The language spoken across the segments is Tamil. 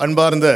அன்பார்ந்த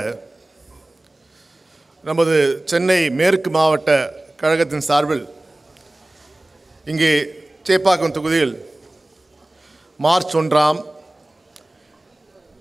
நமது சென்னை மேற்கு மாவட்ட கழகத்தின் சார்பில் இங்கே சேப்பாக்கம் தொகுதியில் மார்ச் ஒன்றாம்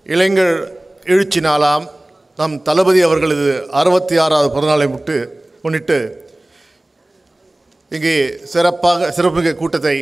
இளைஞர் எழுச்சி நாளாம் நம் தளபதி அவர்களது அறுபத்தி ஆறாவது பிறநாளை முட்டு முன்னிட்டு இங்கே சிறப்பாக சிறப்புமிக்க கூட்டத்தை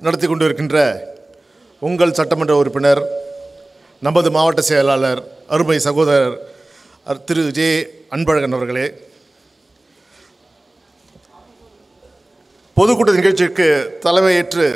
நடத்தி கொண்டிருக்கின்ற உங்கள் சட்டமன்ற உறுப்பினர் நமது மாவட்ட செயலாளர் அருமை சகோதரர் அர் திரு ஜே அன்பழகன் அவர்களே. பொதுக்கூட்ட நிகழ்ச்சிக்கு தலைமையேற்று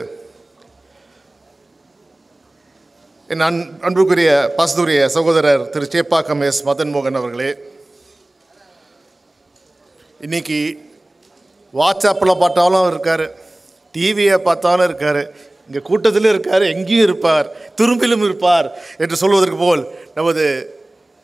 என் அன் அன்புக்குரிய பாசத்துக்குரிய சகோதரர் திரு சேப்பாக்கம் எஸ். மதன் மோகன் அவர்களே. இன்னைக்கு வாட்ஸ்அப்பில் பார்த்தாலும் இருக்கார் டிவியை பார்த்தாலும் இருக்கார் இங்கே கூட்டத்திலும் இருக்கார் எங்கேயும் இருப்பார் துரும்பிலும் இருப்பார் என்று சொல்வதற்கு போல் நமது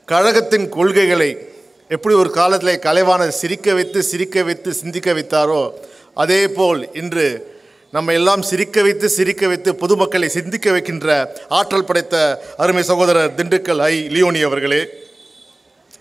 கழகத்தின் கொள்கைகளை எப்படி ஒரு காலத்தில் கலைவான சிரிக்க வைத்து சிரிக்க வைத்து சிந்திக்க வைத்தாரோ அதே போல் இன்று நம்ம எல்லாம் சிரிக்க வைத்து சிரிக்க வைத்து பொதுமக்களை சிந்திக்க வைக்கின்ற ஆற்றல் படைத்த அருமை சகோதரர் திண்டுக்கல் ஐ. லியோனி அவர்களே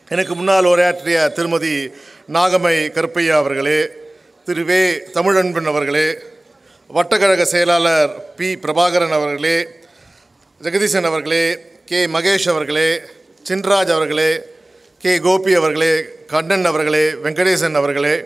எனக்கு முன்னால் உரையாற்றிய திருமதி நாகமை கருப்பையா அவர்களே திரு வே. தமிழன்பன் அவர்களே வட்டக்கழக செயலாளர் பி. பிரபாகரன் அவர்களே ஜெகதீசன் அவர்களே கே. மகேஷ் அவர்களே சின்ராஜ் அவர்களே கே. கோபி அவர்களே கண்ணன் அவர்களே வெங்கடேசன் அவர்களே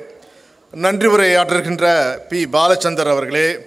நன்றி உரையாற்றுகின்ற பி. பாலச்சந்தர் அவர்களே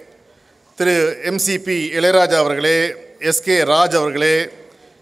திரு. எம்சிபி இளையராஜா அவர்களே எஸ்கே ராஜ் அவர்களே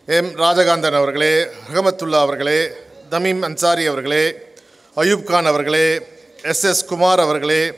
எம். ராஜகாந்தன் அவர்களே ரஹமத்துல்லா அவர்களே தமீம் அன்சாரி அவர்களே அயூப் கான் அவர்களே எஸ். எஸ். குமார் அவர்களே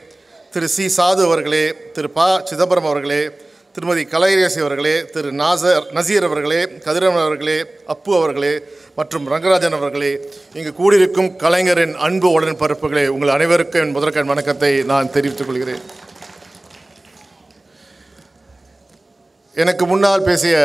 திரு சி. சாது அவர்களே திரு ப. சிதம்பரம் அவர்களே திருமதி கலைரேசி அவர்களே திரு நாசர் நசீர் அவர்களே கதிரவன் அவர்களே அப்பு அவர்களே மற்றும் ரங்கராஜன் அவர்களே இங்கு கூடியிருக்கும் கலைஞரின் அன்பு உடன்பரப்புகளே உங்கள் அனைவருக்கும் என் முதற்கண் வணக்கத்தை நான் தெரிவித்துக் கொள்கிறேன். எனக்கு முன்னால் பேசிய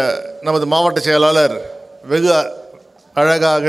நமது மாவட்ட செயலாளர் வெகு அழகாக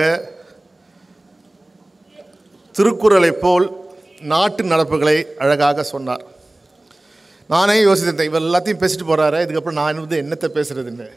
திருக்குறளைப் போல் நாட்டு நடப்புகளை அழகாக சொன்னார். நானே யோசித்தேன் இவர் எல்லாத்தையும் பேசிட்டு போகிறாரு இதுக்கப்புறம் நான் வந்து என்னத்தை பேசுகிறதுன்னு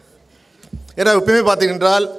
ஏன்னா எப்பயுமே பார்த்தீங்கன்றால்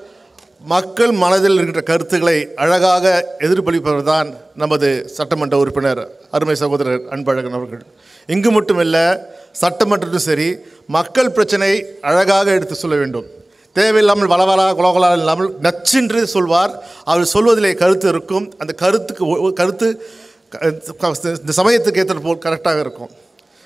மக்கள் மனதில் இருக்கின்ற கருத்துக்களை அழகாக எதிர்பளிப்பவர் தான் நமது சட்டமன்ற உறுப்பினர் அருமை சகோதரர் அன்பழகன் அவர்கள். இங்கு மட்டுமல்ல சட்டமன்றத்தும் சரி மக்கள் பிரச்சனை அழகாக எடுத்து சொல்ல வேண்டும். தேவையில்லாமல் வளவலா குலகலா இல்லாமல் நச்சென்று சொல்வார். அவர் சொல்வதிலே கருத்து இருக்கும். அந்த கருத்துக்கு ஒ- கருத்து இந்த சமயத்துக்கு ஏற்ற போல் கரெக்டாக இருக்கும்.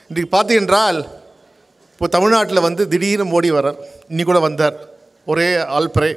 இன்றைக்கு பார்த்தீங்கன்றால் இப்போ தமிழ்நாட்டில் வந்து திடீர்னு மோடி வரார் இன்னி கூட வந்தார். ஒரே ஆல்பறை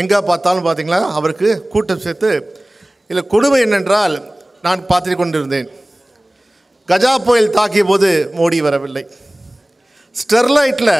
எங்கே பார்த்தாலும் பார்த்தீங்களா அவருக்கு கூட்டம் சேர்த்து இதில் கொடுமை என்னென்றால் நான் பார்த்து கொண்டிருந்தேன். கஜா புயல் தாக்கிய போது மோடி வரவில்லை. ஸ்டெர்லைட்டில்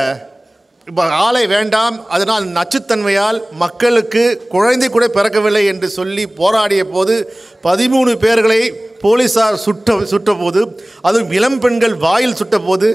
இப்போ ஆலை வேண்டாம் அதனால் நச்சுத்தன்மையால் மக்களுக்கு குழந்தை கூட பிறக்கவில்லை என்று சொல்லி போராடிய போது பதிமூணு பேர்களை போலீஸார் சுட்ட சுட்ட போது அதுவும் இளம் பெண்கள் வாயில் சுட்ட போது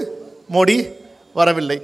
மோடி வரவில்லை.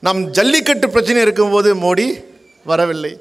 நம் ஜல்லிக்கட்டு பிரச்சனை இருக்கும்போது மோடி வரவில்லை.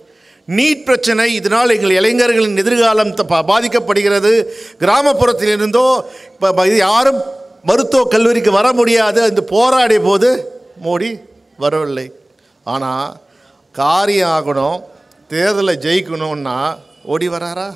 நீட் பிரச்சனை இதனால் எங்கள் இளைஞர்களின் எதிர்காலம் த- பா- பாதிக்கப்படுகிறது. கிராமப்புறத்தில் இருந்தோ இப்போ இது யாரும் மருத்துவ கல்லூரிக்கு வர முடியாது என்று போராடிய போது மோடி வரவில்லை. ஆனால் காரியம் ஆகணும் தேர்தலை ஜெயிக்கணும்னா ஓடி வராரா?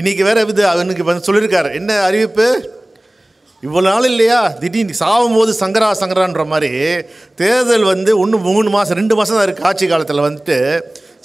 இன்றைக்கி வேறு இது அவனுக்கு வந்து சொல்லியிருக்காரு. என்ன அறிவிப்பு? இவ்வளோ நாள் இல்லையா? திடீர்னு சாகும் போது சங்கரா சங்கரான்ற மாதிரி தேர்தல் வந்து ஒன்று மூணு மாதம் ரெண்டு மாதம் தான் இருக்குது ஆட்சி காலத்தில் வந்துட்டு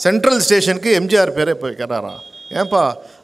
சென்ட்ரல் ஸ்டேஷனுக்கு எம்ஜிஆர் பேரே போய் கேட்டாராம். ஏன்பா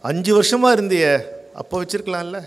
அஞ்சு வருஷமாக இருந்தியே அப்போ வச்சிருக்கலாம்ல?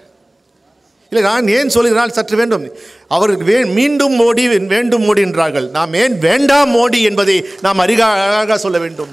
இல்லை நான் ஏன் சொல்கிறேன் சற்று வேண்டும். அவருக்கு வே மீண்டும் மோடி வேண்டும் மோடி என்றார்கள். நாம் ஏன் வேண்டாம் மோடி என்பதை நாம் அறிகா அழகாக சொல்ல வேண்டும்.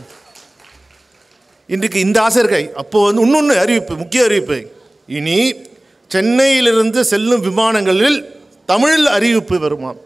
இன்றைக்கு இந்த ஆசை இருக்கை. அப்போது வந்து இன்னொன்று அறிவிப்பு முக்கிய அறிவிப்பு. இனி சென்னையிலிருந்து செல்லும் விமானங்களில் தமிழில் அறிவிப்பு வருமாம்.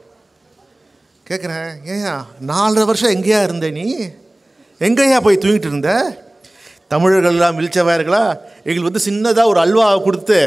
கேட்குறேன் ஏயா நாலரை வருஷம் எங்கேயா இருந்த நீ? எங்கேயா போய் தூங்கிட்டு இருந்த? தமிழர்கள்லாம் விழிச்சவாயர்களா எங்களுக்கு வந்து சின்னதாக ஒரு அல்வா கொடுத்து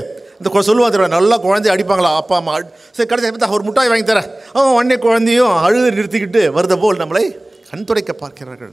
இந்த கொ- சொல்லுவா தெரியும்? நல்லா குழந்தைய அடிப்பாங்களா? அப்பா அம்மா சரி கடைசி பார்த்தா ஒரு முட்டாய் வாங்கி தரேன். அவன் உடனே குழந்தையும் அழுது நிறுத்திக்கிட்டு வருத போல் நம்மளை கண்துடைக்க பார்க்கிறார்கள்.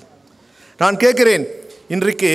நான் கேட்கிறேன் இன்றைக்கு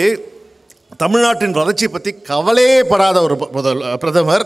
தமிழ்நாட்டின் வளர்ச்சி பற்றி கவலையே படாத ஒரு முதல் பிரதமர்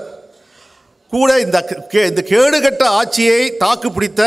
கூட இந்த கே- இந்த கேடுகட்ட ஆட்சியை தாக்கு பிடித்த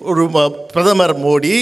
ஒரு பிரதமர் மோடி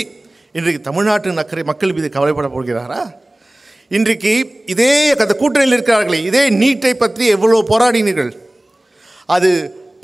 இன்றைக்கு தமிழ்நாட்டின் அக்கறை மக்கள் மீது கவலைப்பட போகிறாரா? இன்றைக்கு இதே அந்த கூட்டணியில் இருக்கிறார்களே இதே நீட்டை பற்றி எவ்வளோ போராடினீர்கள்? அது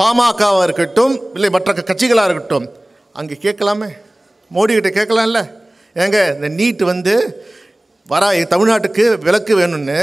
பாமகவாக இருக்கட்டும் இல்லை மற்ற கட்சிகளாக இருக்கட்டும். அங்கே கேட்கலாமே. மோடி கிட்ட கேட்கலாம்ல. ஏங்க இந்த நீட் வந்து வரா தமிழ்நாட்டுக்கு விலக்கு வேணும்னு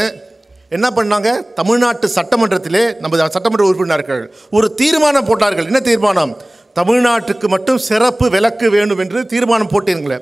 என்ன பண்ணாங்க? தமிழ்நாட்டு சட்டமன்றத்திலே நம்ம சட்டமன்ற உறுப்பினர்கள் ஒரு தீர்மானம் போட்டார்கள். என்ன தீர்மானம்? தமிழ்நாட்டுக்கு மட்டும் சிறப்பு விலக்கு வேணும் என்று தீர்மானம் போட்டீங்களே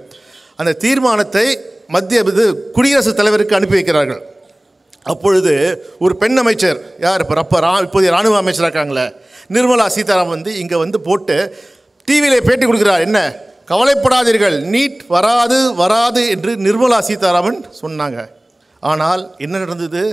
அந்த தீர்மானத்தை மத்திய இது குடியரசுத் தலைவருக்கு அனுப்பி வைக்கிறார்கள். அப்பொழுது ஒரு பெண் அமைச்சர் யார் இப்போ அப்போ ரா இப்போதைய ராணுவ அமைச்சராக இருக்காங்களே நிர்மலா சீதாராமன் வந்து இங்கே வந்து போட்டு டிவியில் பேட்டி கொடுக்குறார். என்ன? கவலைப்படாதீர்கள். நீட் வராது வராது என்று நிர்மலா சீதாராமன் சொன்னாங்க. ஆனால் என்ன நடந்தது?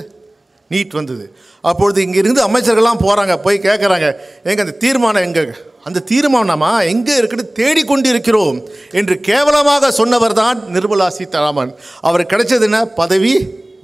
நீட் வந்தது. அப்பொழுது இங்கிருந்து அமைச்சர்கள்லாம் போகிறாங்க போய் கேட்குறாங்க எங்க அந்த தீர்மானம் எங்கே? அந்த தீர்மானமா? எங்கே இருக்குன்னு தேடிக்கொண்டு இருக்கிறோம் என்று கேவலமாக சொன்னவர் தான் நிர்மலா சீதாராமன். அவர் கிடைச்சது என்ன? பதவி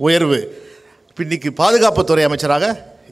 உயர்வு. இன்னைக்கு பாதுகாப்புத்துறை அமைச்சராக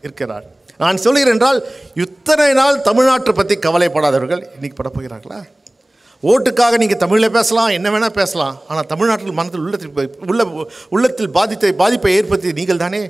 இருக்கிறார். நான் சொல்கிறேன் என்றால் இத்தனை நாள் தமிழ்நாட்டை பற்றி கவலைப்படாதவர்கள் இன்றைக்கி படப்போகிறார்களா? ஓட்டுக்காக நீங்கள் தமிழில் பேசலாம் என்ன வேணால் பேசலாம். ஆனால் தமிழ்நாட்டில் மனத்தில் உள்ளத்தில் உள்ள உள்ளத்தில் பாதித்தை பாதிப்பை ஏற்படுத்தி நீங்கள் தானே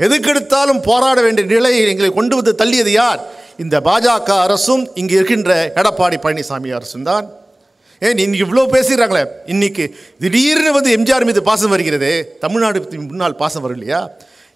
எதுக்கெடுத்தாலும் போராட வேண்டிய நிலையை எங்களை கொண்டு வந்து தள்ளியது யார்? இந்த பாஜக அரசும் இங்கே இருக்கின்ற எடப்பாடி பழனிசாமி அரசும் தான். ஏன் இன்னைக்கு இவ்வளோ பேசுகிறாங்களே இன்னைக்கு திடீர்னு வந்து எம்ஜிஆர் மீது பாசம் வருகிறது. தமிழ்நாடு முன்னால் பாசம் வரும் இல்லையா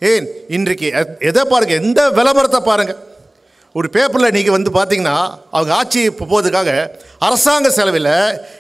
ஏன் இன்றைக்கு எதை பாருங்கள் எந்த விளம்பரத்தை பாருங்கள் ஒரு பேப்பரில் இன்றைக்கி வந்து பார்த்திங்கன்னா அவங்க ஆட்சி போவதுக்காக அரசாங்க செலவில்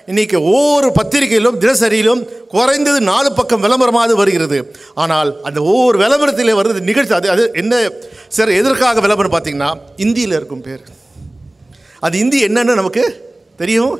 இன்னைக்கு ஒவ்வொரு பத்திரிகையிலும் தினசரியிலும் குறைந்தது நாலு பக்கம் விளம்பரமாவது வருகிறது. ஆனால் அந்த ஒவ்வொரு விளம்பரத்திலே வருது நிகழ்ச்சி. அது அது என்ன சார் எதற்காக விளம்பரம் பார்த்திங்கன்னா இந்தியில் இருக்கும் பேர். அது இந்தி என்னன்னு நமக்கு தெரியும்?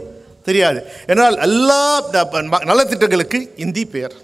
தெரியாது. ஏன்னால் எல்லா நலத்திட்டங்களுக்கு இந்தி பெயர்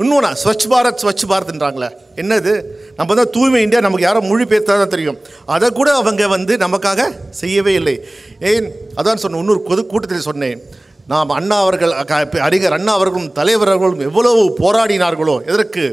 இன்னொன்று ஸ்வச் பாரத் ஸ்வச் பாரத்ன்றாங்களே என்னது? நம்ம தான் தூய்மை இந்தியா நமக்கு யாரோ மொழிபெயர்த்தா தான் தெரியும். அதை கூட அவங்க வந்து நமக்காக செய்யவே இல்லை. ஏன்? அதான் சொன்னேன் இன்னொரு பொது கூட்டத்தில் சொன்னேன். நாம் அண்ணா அவர்கள் அறிஞர் அண்ணா அவர்களும் தலைவர் அவர்களும் எவ்வளவு போராடினார்களோ எதற்கு?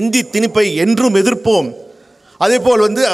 இந்தி திணிப்பை என்றும் எதிர்ப்போம். அதேபோல் வந்து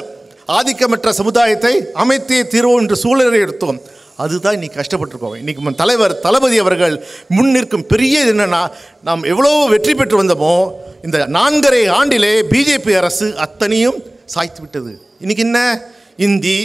ஆதிக்கமற்ற சமுதாயத்தை அமைத்தே தீர்வோம் என்று சூழலை எடுத்தோம். அதுதான் இன்னைக்கு கஷ்டப்பட்டுருக்கோம். இன்றைக்கி தலைவர் தளபதி அவர்கள் முன் நிற்கும் பெரிய இது நாம் எவ்வளோ வெற்றி பெற்று வந்தோமோ இந்த நான்கரை ஆண்டிலே பிஜேபி அரசு அத்தனையும் சாய்த்து விட்டது. இன்றைக்கி என்ன? இந்தி.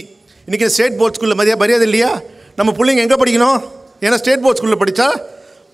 இன்றைக்கி ஸ்டேட் போர்ட் ஸ்கூலில் மதிய மரியாதை இல்லையா? நம்ம பிள்ளைங்க எங்கே படிக்கணும்? ஏன்னா ஸ்டேட் போர்ட் ஸ்கூலில் படித்தா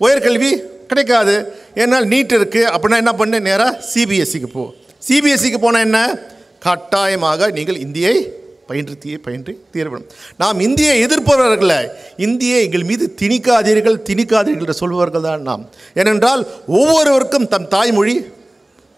உயர்கல்வி கிடைக்காது. ஏன்னால் நீட் இருக்குது அப்படின்னா என்ன பண்ணு? நேராக சிபிஎஸ்சிக்கு போ. சிபிஎஸ்சிக்கு போனால் என்ன? கட்டாயமாக நீங்கள் இந்தியை பயின்றுத்தியே பயின்று தீரவிடும் நாம் இந்தியை எதிர்ப்பவர்கள் இந்தியை எங்கள் மீது திணிக்காதீர்கள் திணிக்காதீர்கள் என்று சொல்பவர்கள் தான் நாம். ஏனென்றால் ஒவ்வொருவருக்கும் தம் தாய்மொழி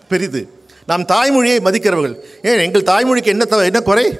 பெரிது. நாம் தாய்மொழியை மதிக்கிறவர்கள். ஏன் எங்கள் தாய்மொழிக்கு என்ன த- என்ன குறை?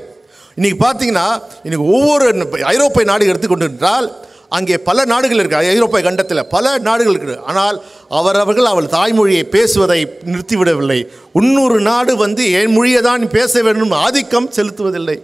இன்றைக்கி பார்த்தீங்கன்னா இன்றைக்கி ஒவ்வொரு ஐரோப்பிய நாடுகள் எடுத்துக்கொண்டு என்றால் அங்கே பல நாடுகள் இருக்குது ஐரோப்பிய கண்டத்தில் பல நாடுகள் இருக்குது. ஆனால் அவரவர்கள் அவள் தாய்மொழியை பேசுவதை நிறுத்திவிடவில்லை. இன்னொரு நாடு வந்து என் மொழியை தான் பேச வேண்டும் ஆதிக்கம் செலுத்துவதில்லை.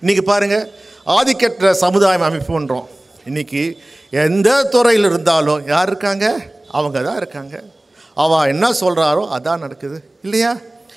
இன்னைக்கு பாருங்க ஆதிக்கற்ற சமுதாயம் அமைப்பு பண்ணுறோம் இன்னைக்கு எந்த துறையில் இருந்தாலும் யார் இருக்காங்க? அவங்க தான் இருக்காங்க. அவன் என்ன சொல்கிறாரோ அதான் நடக்குது. இல்லையா?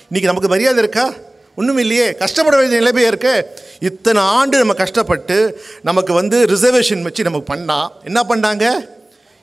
இன்னைக்கு நமக்கு மரியாதை இருக்கா? ஒன்றும் இல்லையே. கஷ்டப்பட வேண்டிய நிலைமையே இருக்கு. இத்தனை ஆண்டு நம்ம கஷ்டப்பட்டு நமக்கு வந்து ரிசர்வேஷன் வச்சு நமக்கு பண்ணால் என்ன பண்ணாங்க?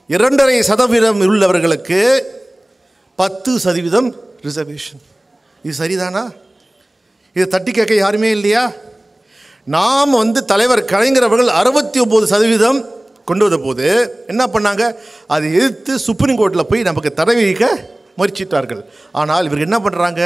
இரண்டரை சதவீதம் உள்ளவர்களுக்கு பத்து சதவீதம் ரிசர்வேஷன் இது சரிதானா? இதை தட்டி கேட்க யாருமே இல்லையா? நாம் வந்து தலைவர் கலைஞர் அவர்கள் அறுபத்தி ஒம்பது சதவீதம் கொண்டு வந்த போது என்ன பண்ணாங்க? அதை எதிர்த்து சுப்ரீம் கோர்ட்டில் போய் நமக்கு தடை விதிக்க முயற்சித்தார்கள். ஆனால் இவர்கள் என்ன பண்ணுறாங்க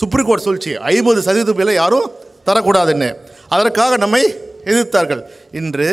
சுப்ரீம் கோர்ட் சொல்லிச்சு ஐம்பது சதவீதம் விலை யாரும் தரக்கூடாதுன்னு. அதற்காக நம்மை எதிர்த்தார்கள். இன்று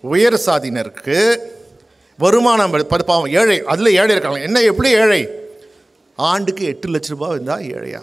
உயர் சாதியினருக்கு வருமானம் பாவம் ஏழை அதில் ஏழை இருக்காங்க. என்ன எப்படி ஏழை? ஆண்டுக்கு எட்டு லட்ச ரூபா இருந்தால் ஏழையா?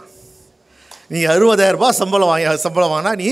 நீ அறுபதாயிரம் ரூபாய் சம்பளம் வாங்கி சம்பளம் வாங்கினா நீ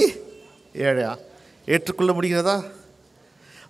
ஏழையா? ஏற்றுக்கொள்ள முடிகிறதா?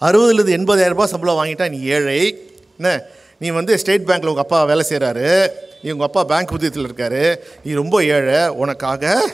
அறுபதுலேருந்து எண்பதாயிரம் ரூபாய் சம்பளம் வாங்கிட்டா நீ ஏழை. என்ன? நீ வந்து ஸ்டேட் பேங்க்கில் உங்கள் அப்பா வேலை செய்கிறாரு நீ உங்கள் அப்பா பேங்க் உதயத்தில் இருக்காரு. நீ ரொம்ப ஏழை. உனக்காக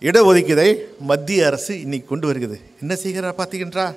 இடஒதுக்கீடை மத்திய அரசு இன்றைக்கி கொண்டு வருகிறது. என்ன செய்கிறா பார்த்தீங்கன்றா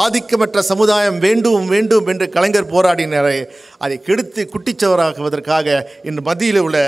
ஆதிக்கமற்ற சமுதாயம் வேண்டும் வேண்டும் என்று கலைஞர் போராடினரை அதை கெடுத்து குட்டிச்சவராக்குவதற்காக இன்று மத்தியில் உள்ள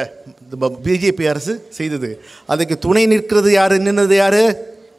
பிஜேபி அரசு செய்தது. அதுக்கு துணை நிற்கிறது யார் நின்றது யார்?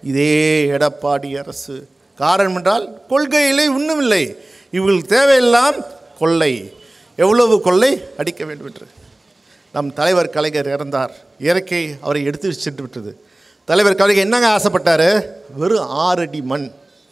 இதே எடப்பாடி அரசு. காரணம் என்றால் கொள்கையிலே ஒன்றுமில்லை இவங்களுக்கு தேவையெல்லாம் கொள்ளை. எவ்வளவு கொள்ளை அடிக்க வேண்டும் என்று. நம் தலைவர் கலைஞர் இறந்தார். இயற்கை அவரை எடுத்து சென்று விட்டது. தலைவர் கலைஞர் என்னங்க ஆசைப்பட்டார்? வெறும் ஆறு அடி மண்.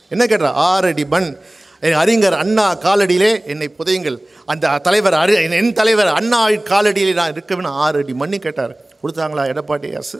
என்ன கேட்டார் ஆறடி அடி மண். என் அறிஞர் அண்ணா காலடியிலே என்னை புதையுங்கள். அந்த தலைவர் அரு என் தலைவர் அண்ணா காலடியிலே நான் இருக்கவேன்னு ஆறு அடி மண்ணு கேட்டார். கொடுத்தாங்களா எடப்பாடி அரசு?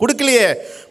கொடுக்கலையே.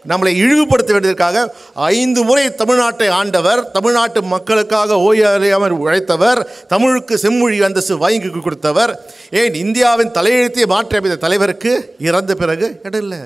நம்மளை இழிவுபடுத்த வேண்டியதற்காக ஐந்து முறை தமிழ்நாட்டை ஆண்டவர் தமிழ்நாட்டு மக்களுக்காக ஓய்வறியாமல் உழைத்தவர் தமிழுக்கு செம்மொழி அந்தஸ்து வாங்கி கொடுத்தவர். ஏன் இந்தியாவின் தலையெழுத்தையே மாற்றி அமைத்த தலைவருக்கு இறந்த பிறகு இடம் இல்லை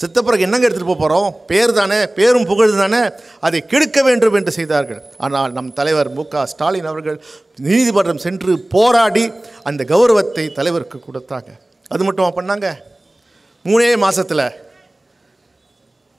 சித்தப்பிறகு என்னங்க எடுத்துகிட்டு போக போகிறோம் பேர் தானே பேரும் புகழ் தானே? அதை கெடுக்க வேண்டும் என்று செய்தார்கள். ஆனால் நம் தலைவர் மு. க. ஸ்டாலின் அவர்கள் நீதிமன்றம் சென்று போராடி அந்த கௌரவத்தை தலைவருக்கு கொடுத்தாங்க. அது மட்டும் பண்ணாங்க? மூணே மாதத்தில்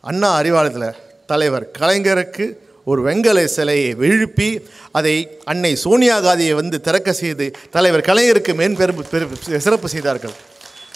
அண்ணா அறிவாலயத்தில் தலைவர் கலைஞருக்கு ஒரு வெங்கல சிலையை எழுப்பி அதை அன்னை சோனியா காந்தியை வந்து திறக்க செய்து தலைவர் கலைஞருக்கு மேன்பெரும் சிறப்பு செய்தார்கள்.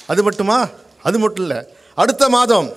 அது மட்டுமா? அது மட்டும் இல்லை. அடுத்த மாதம்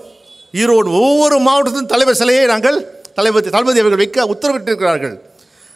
ஈரோடு ஒவ்வொரு மாவட்டத்திலும் தலைவர் சிலையை நாங்கள் தலைவர் தளபதி அவர்கள் வைக்க உத்தரவிட்டிருக்கிறார்கள்.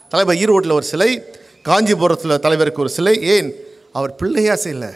தலைவர் ஈரோட்டில் ஒரு சிலை காஞ்சிபுரத்தில் தலைவருக்கு ஒரு சிலை. ஏன்? அவர் பிள்ளையாசை இல்லை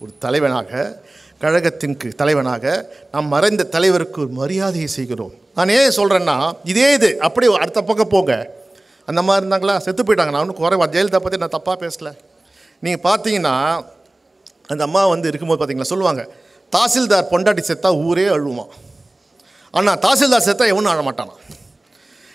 ஒரு தலைவனாக கழகத்தின் தலைவனாக நாம் மறைந்த தலைவருக்கு ஒரு மரியாதையை செய்கிறோம். நான் ஏன் சொல்கிறேன்னா இதே இது. அப்படியே அடுத்த பக்கம் போங்க. அந்த மாதிரி இருந்தாங்களா? செத்து போயிட்டாங்க. நான் ஒன்றும் குறைவா ஜெயலலிதா பற்றி நான் தப்பாக பேசலை. நீங்கள் பார்த்தீங்கன்னா அந்த அம்மா வந்து இருக்கும்போது பார்த்தீங்களா? சொல்லுவாங்க. தாசில்தார் பொண்டாட்டி செத்தா ஊரே அழுவுமா? ஆனால் தாசில்தார் செத்தா எவனும் அழ மாட்டானா?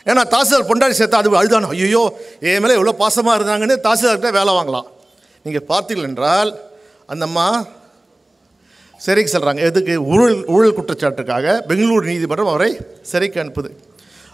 ஏன்னா தாசில்தார் பொண்டாட்டி செத்தா அது அழுதானோ? ஐயோ என் மேலே எவ்வளோ பாசமாக இருந்தாங்கன்னு தாசில்தார்கிட்ட வேலை வாங்கலாம். நீங்கள் பார்த்தீர்கள் என்றால் அந்த அம்மா சிறைக்கு செல்கிறாங்க எதுக்கு? ஊழல் ஊழல் குற்றச்சாட்டுக்காக பெங்களூர் நீதிமன்றம் அவரை சிறைக்கு அனுப்புது.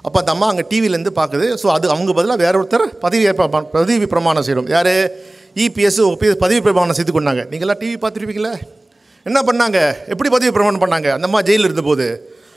அப்போ அந்த அம்மா அங்கே டிவிலேருந்து பார்க்குது ஸோ அது அவங்க பதிலாக வேற ஒருத்தர் பதவி ஏற்ப- பதவி பிரமாணம் செய்யணும். யார்? இபிஎஸ் ஓபிஎஸ் பதவி பிரமாணம் செய்து கொண்டாங்க. நீங்களாம் டிவி பார்த்துருப்பீங்களே? என்ன பண்ணாங்க? எப்படி பதவி பிரமாணம் பண்ணாங்க? அந்த அம்மா ஜெயிலில் இருந்தபோது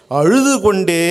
அழுது கொண்டே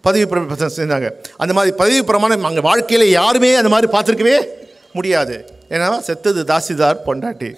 பதவி பிரமாணம் செஞ்சாங்க. அந்த மாதிரி பதவி பிரமாணம் அங்கே வாழ்க்கையில் யாருமே அந்த மாதிரி பார்த்துருக்கவே முடியாது. ஏன்னா செத்தது தாசிதார் பொண்டாட்டி.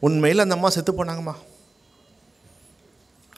உண்மையில் அந்த அம்மா செத்து போனாங்கம்மா.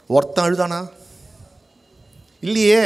ஒருத்தன் அழுதானா? இல்லையே.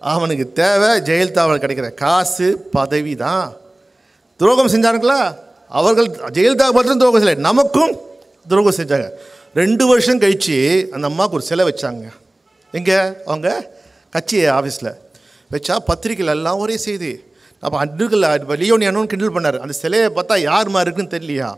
அவனுக்கு தேவை ஜெயலலிதாவில் கிடைக்கிற காசு பதவி தான். துரோகம் செஞ்சானுங்களா அவர்கள் ஜெயலலிதா மட்டும் துரோகம் செய்யலை. நமக்கும் துரோகம் செஞ்சாங்க. ரெண்டு வருஷம் கழித்து அந்த அம்மாவுக்கு ஒரு சிலை வச்சாங்க. எங்கே? அவங்க கட்சி ஆஃபீஸில் வச்சா பத்திரிக்கையில் எல்லாம் ஒரே செய்தி. அப்போ அன்றுகள் லியோனியானு கிண்டல் பண்ணார். அந்த சிலையை பார்த்தா யார் மாதிரி இருக்குன்னு தெரியலையா?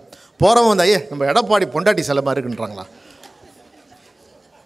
போகிறவன் வந்து ஐயே நம்ம எடப்பாடி பொண்டாட்டி சிலை மாதிரி இருக்குன்றாங்களா?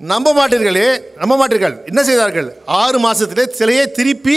நம்ப மாட்டீர்களே நம்ப மாட்டீர்கள். என்ன செய்தார்கள்? ஆறு மாதத்திலே சிலையை திருப்பி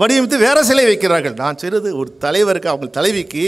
வடிவமைத்து வேறு சிலை வைக்கிறார்கள். நான் செய்கிறது ஒரு தலைவருக்கு அவங்க தலைவிக்கு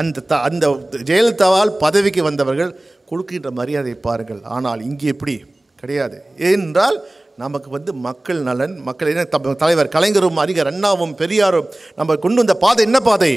அந்த த அந்த ஜெயலலிதாவால் பதவிக்கு வந்தவர்கள் கொடுக்கின்ற மரியாதை பாருங்கள். ஆனால் இங்கே எப்படி கிடையாது. ஏனென்றால் நமக்கு வந்து மக்கள் நலன் மக்கள் என்ன தலைவர் கலைஞரும் அறிஞர் அண்ணாவும் பெரியாரும் நம்ம கொண்டு வந்த பாதை என்ன பாதை?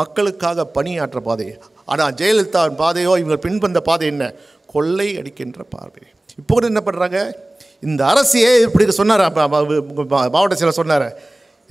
மக்களுக்காக பணியாற்ற பாதை. ஆனால் ஜெயலலிதா பாதையோ இவங்க பின்பந்த பாதை என்ன? கொள்ளை அடிக்கின்ற பார்வை. இப்போ கூட என்ன பண்ணுறாங்க இந்த அரசையே இப்படி சொன்னார்? மாவட்ட செயலர் சொன்னார்.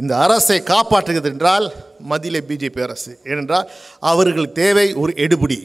இந்த அரசை காப்பாற்றுகிறது என்றால் மதியிலே பிஜேபி அரசு. ஏனென்றால் அவர்களுக்கு தேவை ஒரு எடுபிடி.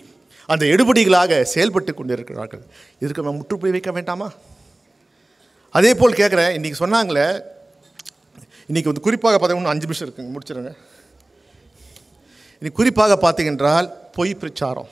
அந்த எடுபடிகளாக செயல்பட்டு கொண்டிருக்கிறார்கள். இதற்கு நம்ம முற்றுப்புள்ளி வைக்க வேண்டாமா? அதே போல் கேட்குறேன் இன்றைக்கி சொன்னாங்களே இன்றைக்கி வந்து குறிப்பாக பார்த்தீங்கன்னா அஞ்சு நிமிஷம் இருக்குங்க முடிச்சிடுங்க இன்னைக்கு குறிப்பாக பார்த்தீங்கன்றால் பொய் பிரச்சாரம்.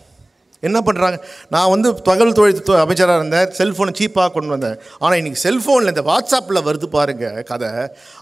என்ன பண்ணுறாங்க நான் வந்து தகவல் தொழில் அமைச்சராக இருந்தேன் செல்ஃபோனை சீப்பாக கொண்டு வந்தேன். ஆனால் இன்றைக்கி செல்ஃபோனில் இந்த வாட்ஸ்அப்பில் வருது பாருங்கள் கதை.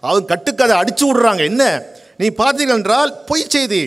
அவங்க கட்டுக்கதை அடித்து விட்றாங்க. என்ன? நீ பார்த்தீங்கன்றால் பொய் செய்தி.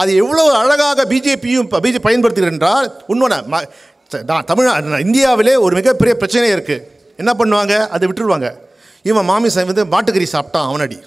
அது எவ்வளோ அழகாக பிஜேபியும் பிஜேபி பயன்படுத்துகிறது என்றால் உண்மையான ம நான் தமிழ் இந்தியாவிலே ஒரு மிகப்பெரிய பிரச்சனை இருக்குது என்ன பண்ணுவாங்க? அதை விட்டுருவாங்க. இவன் மாமிசம் வந்து மாட்டுக்கறி சாப்பிட்டான் அவனடி.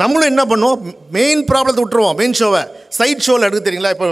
நம்மளும் என்ன பண்ணுவோம்? மெயின் ப்ராப்ளத்தை விட்டுருவோம். மெயின் ஷோவை சைட் ஷோவில் எடுக்க தெரியுங்களா? இப்போ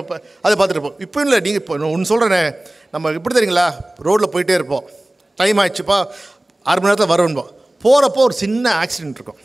அதை பார்த்துட்டு இருப்போம். இப்போ இல்லை நீங்கள் இப்போ ஒன்று சொல்கிறேனே நம்ம எப்படி தெரியுங்களா? ரோட்டில் போயிட்டே இருப்போம். டைம் ஆயிடுச்சுப்பா. அரை மணி நேரத்தில் வருவோம். போகிறப்போ ஒரு சின்ன ஆக்சிடென்ட் இருக்கும்.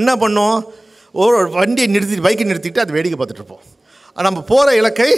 என்ன பண்ணோம் ஒரு வண்டியை நிறுத்தி பைக்கை நிறுத்திட்டு அது வேடிக்கை பார்த்துட்டு இருப்போம். நம்ம போகிற இலக்கை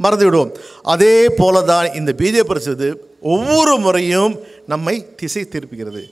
மறந்து விடுவோம். அதே போல தான் இந்த பிஜேபி பரிசு ஒவ்வொரு முறையும் நம்மை திசை திருப்புகிறது.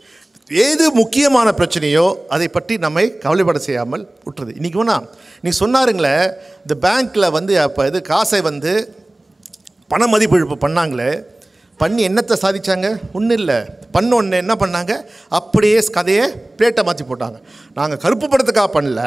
ஏது முக்கியமான பிரச்சனையோ அதை பற்றி நம்மை கவலைப்பட செய்யாமல் விட்டுறது இன்றைக்கி ஒன்றா நீ சொன்னாருங்களே இந்த பேங்க்கில் வந்து அப்போ இது காசை வந்து பண மதிப்பிழப்பு பண்ணாங்களே பண்ணி என்னத்தை சாதித்தாங்க ஒன்றும் இல்லை. பண்ண என்ன பண்ணாங்க? அப்படியே கதையை பிளேட்டை மாற்றி போட்டாங்க. நாங்கள் கருப்பு படத்துக்காக பண்ணல.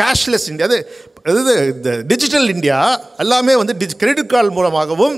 கேஷ்லெஸ் இந்தியா அது இது இந்த டிஜிட்டல் இந்தியா எல்லாமே வந்து டிஜி கிரெடிட் கார்டு மூலமாகவும்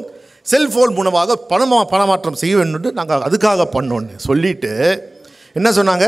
செல்ஃபோன் மூலமாக பணமா பணமாற்றம் செய்ய வேணும்னு நாங்கள் அதுக்காக பண்ணோன்னு சொல்லிட்டு என்ன சொன்னாங்க?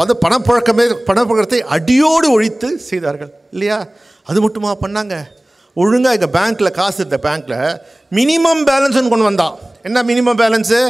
பத பணப்புழக்கமே பணப்புழக்கத்தை அடியோடு ஒழித்து செய்தார்கள். இல்லையா? அது மட்டுமா பண்ணாங்க? ஒழுங்காக இங்கே பேங்க்கில் காசு இருந்த பேங்க்கில் மினிமம் பேலன்ஸ்னு கொண்டு வந்தான். என்ன மினிமம் பேலன்ஸு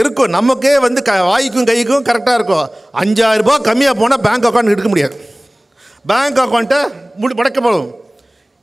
இருக்கும். நமக்கே வந்து க வாய்க்கும் கைக்கும் கரெக்டாக இருக்கும். அஞ்சாயிரம் ரூபாய் கம்மியாக போனால் பேங்க் அக்கௌண்ட் எடுக்க முடியாது. பேங்க் அக்கௌண்ட்டை முடி முடக்கப்படும்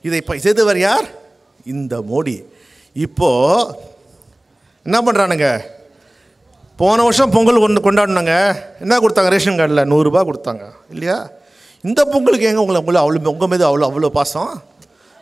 இதை இப்போ செய்தவர் யார்? இந்த மோடி. இப்போது என்ன பண்ணுறானுங்க போன வருஷம் பொங்கல் ஒன்று கொண்டாடினாங்க. என்ன கொடுத்தாங்க? ரேஷன் கார்டில் நூறுரூபா கொடுத்தாங்க. இல்லையா? இந்த பொங்கலுக்கு எங்கே உங்களை உங்களை அவ்வளோ உங்கள் மீது அவ்வளோ அவ்வளோ பாசம்?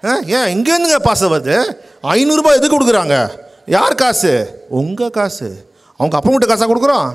ஏன் எங்கேருந்துங்க பாச வருது ஐநூறுரூபா எதுக்கு கொடுக்குறாங்க? யார் காசு? உங்கள் காசு. அவங்க அப்பா மட்டும் காசாக கொடுக்குறோம்?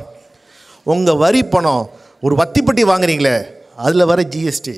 உங்கள் வரி பணம் ஒரு வத்திப்பட்டி வாங்குறீங்களே அதில் வர ஜிஎஸ்டி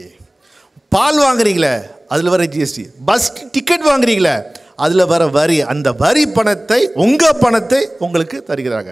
பால் வாங்குறீங்களே அதில் வர ஜிஎஸ்டி பஸ் டிக்கெட் வாங்குறீங்களே அதில் வர வரி. அந்த வரி பணத்தை உங்கள் பணத்தை உங்களுக்கு தருகிறாங்க.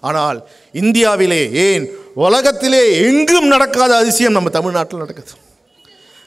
ஆனால் இந்தியாவிலே ஏன் உலகத்திலே எங்கும் நடக்காத அதிசயம் நம்ம தமிழ்நாட்டில் நடக்குது.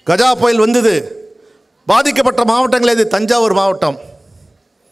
கஜா புயல் வந்தது. பாதிக்கப்பட்ட மாவட்டங்கள் இது தஞ்சாவூர் மாவட்டம்.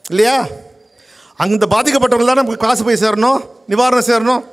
இல்லையா? அந்த பாதிக்கப்பட்டவங்க தான் நமக்கு காசு போய் சேரணும் நிவாரணம் சேரணும்.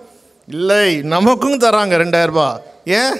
இல்லை நமக்கும் தராங்க ரெண்டாயிரரூபா ஏன்?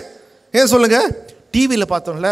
ஏன் சொல்லுங்கள் டிவியில் பார்த்தோம்ல.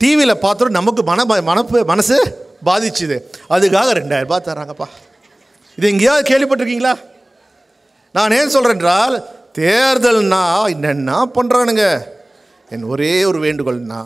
டிவியில் பார்த்தோம் நமக்கு மன மனப்பு மனசு பாதிச்சுது. அதுக்காக ரெண்டாயிரரூபா தராங்கப்பா இது எங்கேயாவது கேள்விப்பட்டிருக்கீங்களா? நான் ஏன் சொல்கிறேன் என்றால் தேர்தல்னா என்னென்ன பண்ணுறானுங்க என் ஒரே ஒரு வேண்டுகோள்னா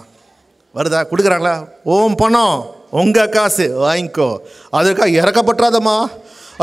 வருதா? கொடுக்குறாங்களா? ஓம் பணம் உங்கள் காசு வாங்கிக்கோ. அதுக்காக இறக்கப்பட்டுறாதம்மா.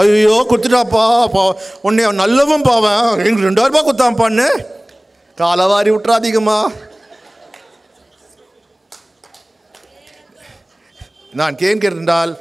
ஐயோ கொடுத்துட்டாப்பா. பா உன்னை நல்லவும் பாவன் எங்களுக்கு ரெண்டாயிரம் ரூபாய் கொடுத்தான்ப்பான்னு காலவாரி விட்டுறாதீங்கம்மா. நான் கேன் கேட்டிருந்தால்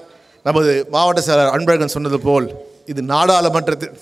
நமது மாவட்ட செயலர் அன்பழகன் சொன்னது போல் இது நாடாளுமன்றத்தில்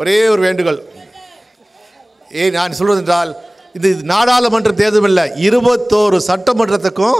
ஒரே ஒரு வேண்டுகோள். ஏய் நான் சொல்வது என்றால் இது நாடாளுமன்ற தேர்தலும் இல்லை இருபத்தோரு சட்டமன்றத்துக்கும்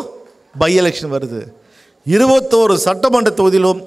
பை எலெக்ஷன் வருது. இருபத்தோரு சட்டமன்ற தொகுதியிலும்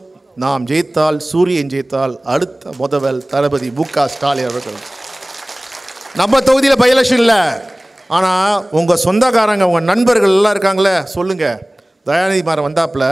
நாம் ஜெயித்தால் சூரியன் ஜெயித்தால் அடுத்த முதல்வர் தளபதி மு க ஸ்டாலின் அவர்கள். நம்ம தொகுதியில் பை எலெக்ஷன் இல்லை. ஆனால் உங்கள் சொந்தக்காரங்க உங்கள் நண்பர்கள் எல்லாம் இருக்காங்களே சொல்லுங்கள் தயாநிதி மாறன் வந்தாப்புல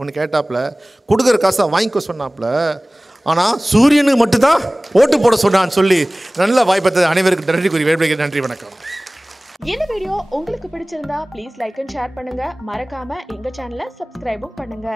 ஒன்று கேட்டாப்புல கொடுக்குற காசை வாங்கிக்க சொன்னாப்புல ஆனால் சூரியனுக்கு மட்டும்தான் ஓட்டு போட சொன்னான்னு சொல்லி நல்ல வாய்ப்பை அனைவருக்கும் நன்றி கூறி வேண்டுகிறேன் நன்றி வணக்கம். இந்த வீடியோ உங்களுக்கு பிடிச்சிருந்தா ப்ளீஸ் லைக் அண்ட் ஷேர் பண்ணுங்க. மறக்காம எங்க சேனலை சப்ஸ்கிரைபும் பண்ணுங்க.